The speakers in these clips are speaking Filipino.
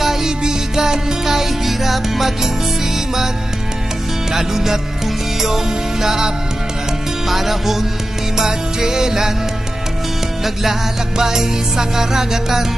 kaibigan Kay hirap maging siman. Lalo na't kung iyong naabutan Panahon ni Magellan. Naglalakbay sa karagatan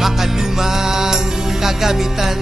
Baka kagamitan.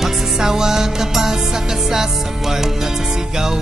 Magsasawa ka pa sa kasasabuan At sa sigaw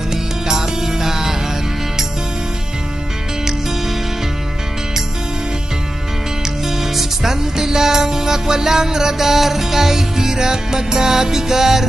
Sustante lang at walang radar Kay hirap magnabigar.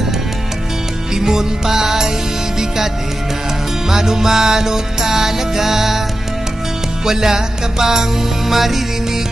Timon pa ay di kadena Mano-mano talaga. Wala ka bang maririnig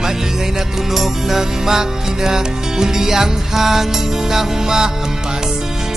Maingay na tunog ng makina Kundi ang hangin na humahampas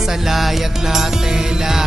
Sa layag na tela.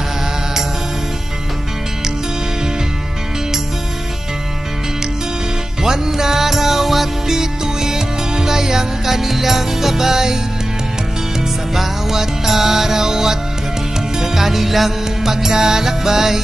Buwan araw at bituin ay ang kanilang gabay. Sa bawat araw at gabi ng kanilang paglalakbay.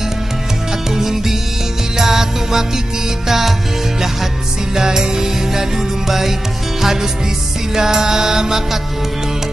At kung hindi nila ito makikita Lahat sila'y nalulumbay. Halos di sila makatulog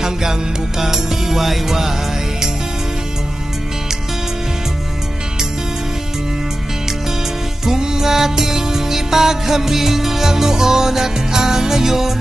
Hanggang bukang iwayway ipaghambing ang noon at ang ngayon.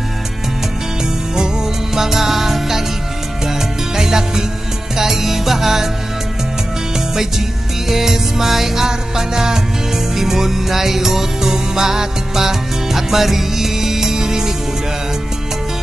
O mga kaibigan, kay laking kaibahan. May GPS, may ARPA na Timon ay automatic pa. At maririnig mo na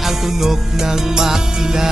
Ang tunog ng makina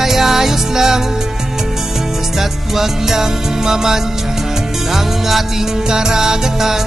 inayayos lang. Basta't wag lang mamantsahan ng ating karagatan.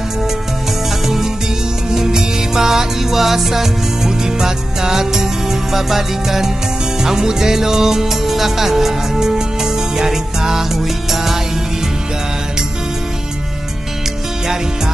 At kung hindi, hindi maiwasan Buti ba't natin babalikan Ang modelong nakaraan. Yaring kahoy kaibigan Yaring kahoy